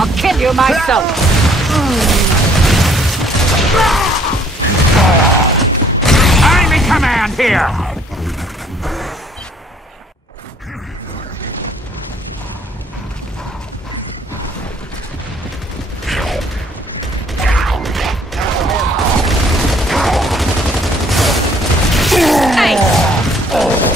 I'll kill you myself! I'm in command here!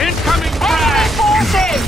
Incoming frag! forces!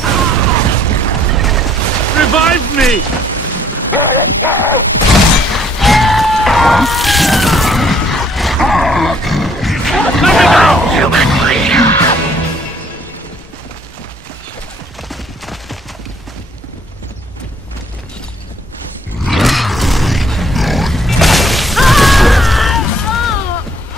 Revive me!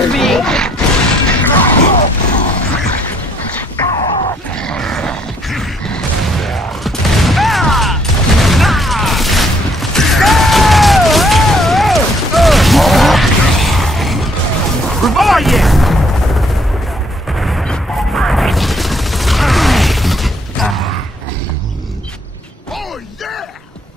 for me.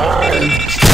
Arr!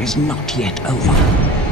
is not yet over.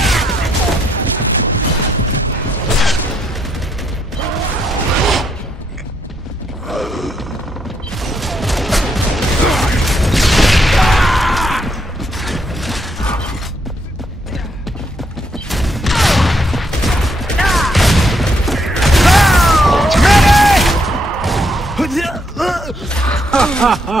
ha ha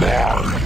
ha!